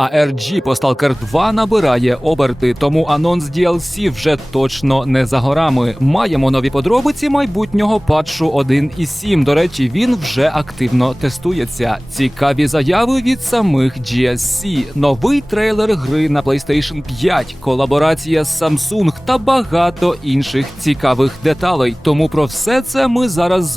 А RG Stalker 2 набирає оберти, тому анонс DLC вже точно не за горами. Маємо нові подробиці майбутнього патчу 1.7. До речі, він вже активно тестується. Цікаві заяви від самих GSC, новий трейлер гри на PlayStation 5, колаборація з Samsung та багато інших цікавих деталей. Тому про все це ми зараз з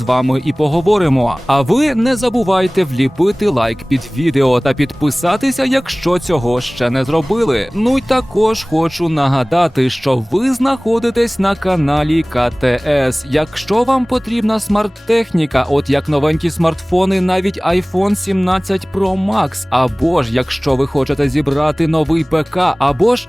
вами і поговоримо. А ви не забувайте вліпити лайк під відео та підписатися, якщо цього ще не зробили. Ну й також хочу нагадати, що ви знаходитесь на каналі КТС. Якщо вам потрібна смарт-техніка, от як новенькі смартфони, навіть iPhone 17 Pro Max, або ж якщо ви хочете зібрати новий ПК, або ж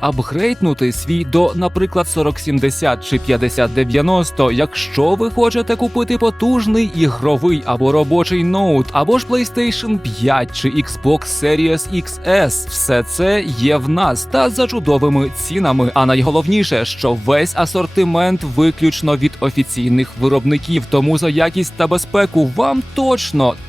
апгрейднути свій до, наприклад, 4070 чи 5090, якщо ви хочете купити потужний ігровий або робочий ноут, або ж PlayStation 5 чи Xbox Series XS, все це є в нас та за чудовими цінами. А найголовніше, що весь асортимент виключно від офіційних виробників, тому за якість та безпеку вам точно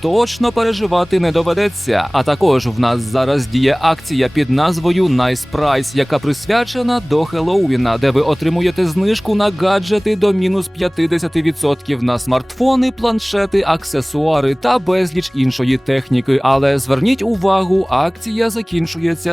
точно переживати не доведеться. А також в нас зараз діє акція під назвою Nice Price, яка присвячена до Хеллоуіна, де ви отримуєте знижку на гаджети до мінус 50% на смартфони, планшети, аксесуари та безліч іншої техніки. Але зверніть увагу, акція закінчується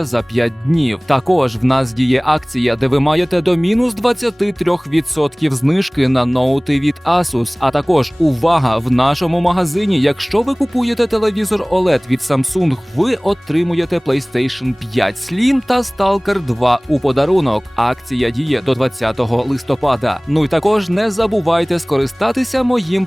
за 5 днів. Також в нас діє акція, де ви маєте до мінус 23% знижки на ноути від Asus. А також увага в нашому магазині. Якщо ви купуєте телевізор OLED від Samsung, ви отримуєте PlayStation 5 Slim та Stalker 2 у подарунок. Акція діє до 20 листопада. Ну і також не забувайте скористатися моїм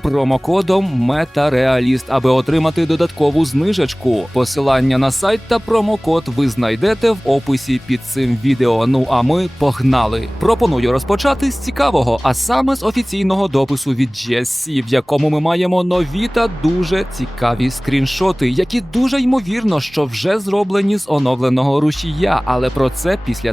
промокодом MetaRealist, аби отримати додаткову знижечку. Посилання на сайт та промокод ви знайдете в описі під цим відео. Ну а ми погнали. Пропоную розпочати з цікавого, а саме з офіційного допису від GSC, в якому ми маємо нові та дуже цікаві скріншоти, які дуже ймовірно, що вже зроблені з оновленого рушія, але про це після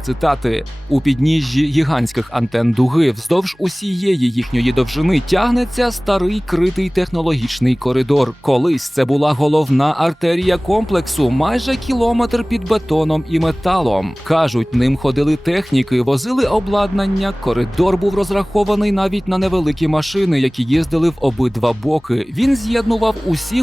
цитати. У підніжжі гігантських антен дуги вздовж усієї їхньої довжини тягнеться старий критий технологічний коридор. Колись це була головна артерія комплексу, майже кілометр під бетоном і металом. Кажуть, ним ходили техніки, возили обладнання. Коридор був розрахований навіть на невеликі машини, які їздили в обидва боки. Він з'єднував усі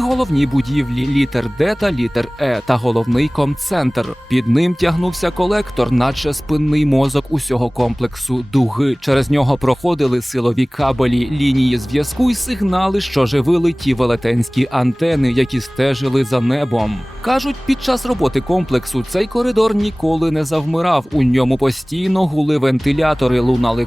головні будівлі літер Д та літер Е та головний комцентр. Під ним тягнувся колектор, наче спинний мозок усього комплексу дуги. Через нього проходили силові кабелі, лінії зв'язку й сигнали, що живили ті велетенські антени, які стежили за небом. Кажуть, під час роботи комплексу цей коридор ніколи не завмирав. У ньому постійно гули вентилятори, лунали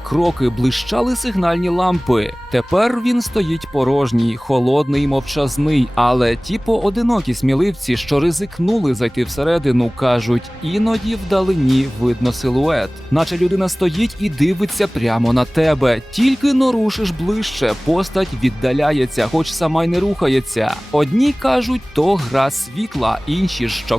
кроки, блищали сигнальні лампи. Тепер він стоїть порожній, холодний, мовчазний. Але ті поодинокі сміливці, що ризикнули зайти всередину, кажуть, іноді вдалині видно силует, наче людина стоїть і дивиться прямо на тебе. Тільки но рушиш ближче, постать віддаляється, хоч сама й не рухається. Одні кажуть, то гра світла, інші що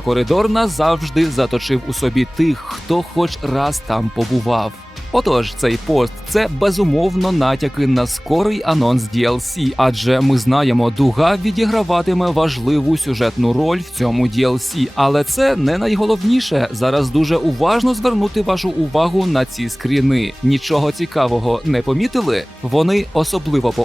коридор назавжди заточив у собі тих, хто хоч раз там побував. Отож, цей пост це безумовно натяки на скорий анонс DLC, адже ми знаємо, дуга відіграватиме важливу сюжетну роль в цьому DLC. Але це не найголовніше. Зараз дуже уважно звернути вашу увагу на ці скріни. Нічого цікавого не помітили. Вони особливо по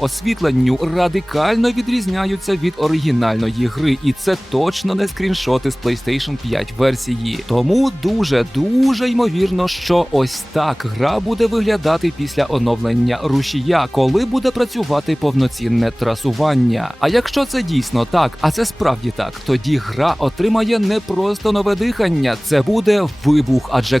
освітленню радикально відрізняються від оригінальної гри, і це точно не скріншоти з PlayStation 5 версії. Тому дуже дуже ймовірно, що ось так гра буде виглядати після оновлення рушія, коли буде працювати повноцінне трасування. А якщо це дійсно так, а це справді так, тоді гра отримає не просто нове дихання, це буде вибух, адже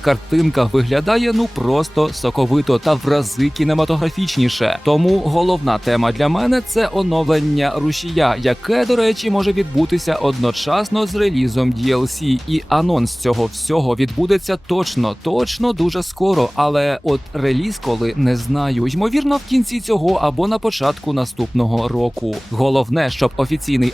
картинка виглядає ну просто соковито та в рази кінематографічніше. Тому головна тема для мене це оновлення рушія, яке, до речі, може відбутися одночасно з релізом DLC. І анонс цього всього відбудеться точно, точно дуже скоро. Але от реліз, коли не знаю. Ймовірно, в кінці цього або на початку наступного року. Головне, щоб офіційний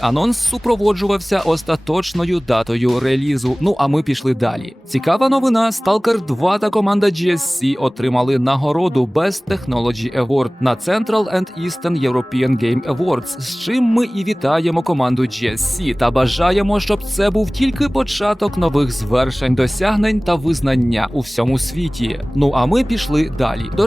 анонс супроводжувався остаточною датою релізу. Ну а ми пішли далі. Цікава новина: Stalker 2 та команда GSC отримали нагороду Best Technology Award на Central and Eastern European Game Awards, з чим ми і вітаємо команду GSC та бажаємо, щоб це був тільки початок нових звершень, досягнень та визнання у всьому світі. Ну а ми пішли далі. До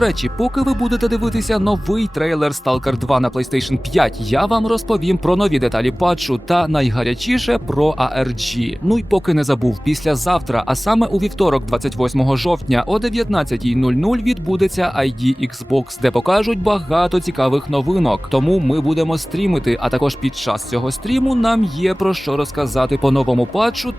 речі, поки ви будете дивитися новий трейлер Stalker 2 на PlayStation 5, я вам розповім про нові деталі патчу та найгарячіше про ARG. Ну й поки не забув, післязавтра, а саме у вівторок, 28 жовтня о 19.00 відбудеться ID Xbox, де покажуть багато цікавих новинок. Тому ми будемо стрімити. А також під час цього стріму нам є про що розказати по новому патчу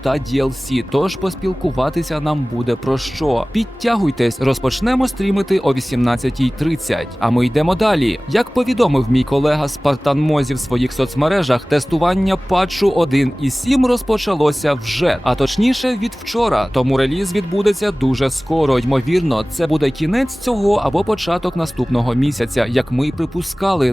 та DLC. Тож поспілкуватися нам буде про що. Підтягуйтесь, розпочнемо стрімити о 18.30. А ми йдемо далі. Як повідомив мій колега Спартан Мозі в своїх соцмережах, тестування патчу 1.7 розпочалося вже, а точніше від вчора. Тому реліз відбудеться дуже скоро. Ймовірно, це буде кінець цього або початок наступного місяця, як ми й припускали.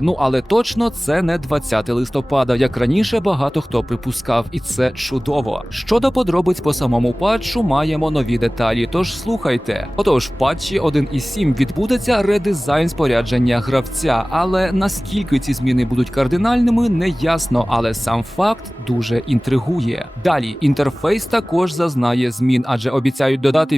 Ну але точно це не 20 листопада, як раніше багато хто припускав, і це чудово. Щодо подробиць по самому патчу, маємо нові деталі. Тож слухайте. Отож, в патчі 1.7 відбудеться редизайн спорядження гравця, але наскільки ці зміни будуть кардинальними, не ясно. Але сам факт дуже інтригує. Далі інтерфейс також зазнає змін, адже обіцяють додати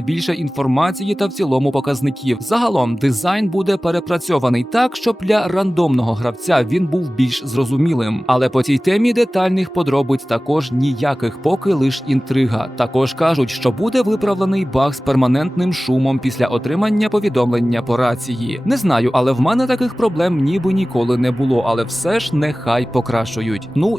більше інформації та в цілому показників. Загалом дизайн буде перепрацьований так, щоб для рандомного гравця він був більш зрозумілим. Але по цій темі детальних подробиць також ніяких, поки лиш інтрига. Також кажуть, що буде виправлений баг з перманентним шумом після отримання повідомлення по рації. Не знаю, але в мене таких проблем ніби ніколи не було, але все ж нехай покращують. Ну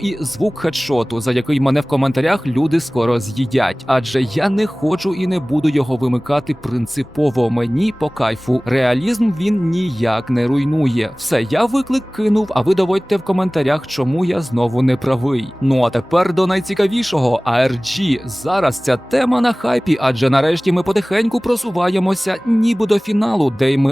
і звук хедшоту, за який мене в коментарях люди скоро з'їдять, адже я не хочу і не буду його вимикати принципово. Мені по кайфу. Реалізм він ніяк не руйнує. Все, я виклик кинув, а ви доводьте в коментарях, чому я знову не правий. Ну а тепер до найцікавішого ARG. Зараз ця тема на хайпі, адже нарешті ми потихеньку просуваємося, ніби до фіналу, де й ми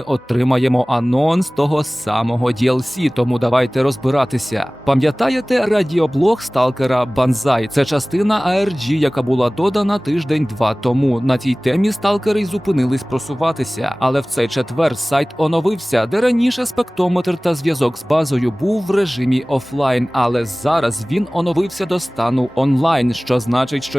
отримаємо анонс того самого DLC. Тому давайте розбиратися. Пам'ятаєте радіоблог сталкера Банзай? Це частина ARG, яка була додана тиждень-два тому. На цій темі сталкери й зупинились просуватися. Але в цей четвер сайт оновився, де раніше спектометр та зв'язок з базою був в режимі офлайн, але зараз він оновився до стану онлайн, що значить, що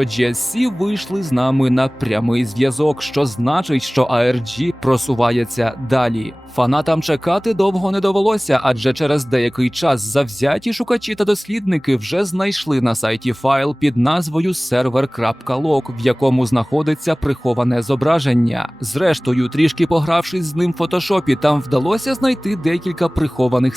GSC вийшли з нами на прямий зв'язок, що значить, що ARG просувається далі. Фанатам чекати довго не довелося, адже через деякий час завзяті шукачі та дослідники вже знайшли на сайті файл під назвою server.log, в якому знаходиться приховане зображення. Зрештою, трішки погравшись з ним в фотошопі, там вдалося знайти декілька прихованих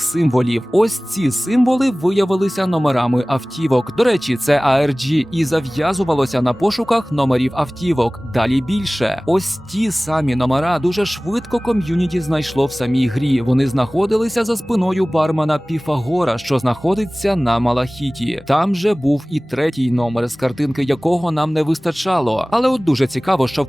символів. Ось ці символи виявилися номерами автівок. До речі, це ARG і зав'язувалося на пошуках номерів автівок. Далі більше. Ось ті самі номера дуже швидко ком'юніті знайшло в самій грі. Вони знаходилися за спиною бармена Піфагора, що знаходиться на Малахіті. Там же був і третій номер, з картинки якого нам не вистачало. Але от дуже цікаво, що в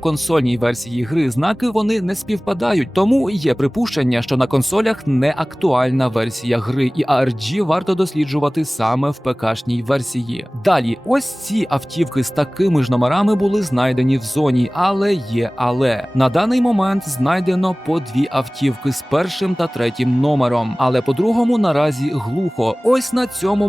консольній версії гри знаки вони не співпадають, тому є припущення, що на консолях не актуальна версія гри, і ARG варто досліджувати саме в ПКшній версії. Далі, ось ці автівки з такими ж номерами були знайдені в зоні, але є але на даний момент знайдено по дві автівки з першим та третім номером, але по другому наразі глухо. Ось на цьому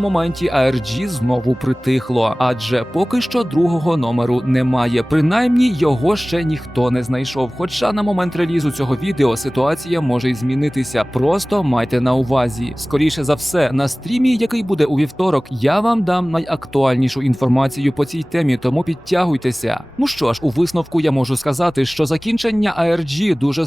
моменті ARG знову притихло, адже поки що другого номеру немає. Принаймні його ще ніхто не знайшов. Хоча на момент релізу цього відео ситуація може й змінитися. Просто майте на увазі. Скоріше за все, на стрімі, який буде у вівторок, я вам дам найактуальнішу інформацію по цій темі, тому підтягуйтеся. Ну що ж, у висновку я можу сказати, що закінчення ARG дуже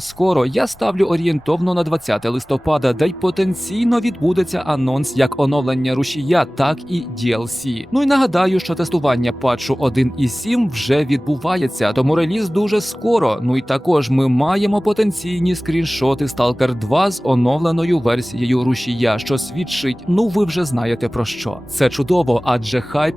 скоро. Я ставлю орієнтовно на 20 листопада, де й потенційно відбудеться анонс як оновлення рушія, так і DLC. Ну і нагадаю, що тестування патчу 1.7 вже відбувається, тому реліз дуже скоро. Ну і також ми маємо потенційні скріншоти Stalker 2 з оновленою версією рушія, що свідчить, ну ви вже знаєте про що. Це чудово, адже хайп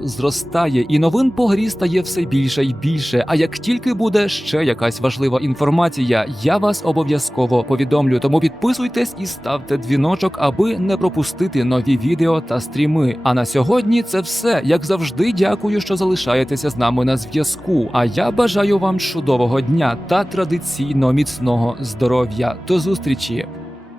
зростає, і новин по грі стає все більше і більше. А як тільки буде ще якась важлива інформація, я я вас обов'язково повідомлю. Тому підписуйтесь і ставте дзвіночок, аби не пропустити нові відео та стріми. А на сьогодні це все. Як завжди, дякую, що залишаєтеся з нами на зв'язку. А я бажаю вам чудового дня та традиційно міцного здоров'я. До зустрічі!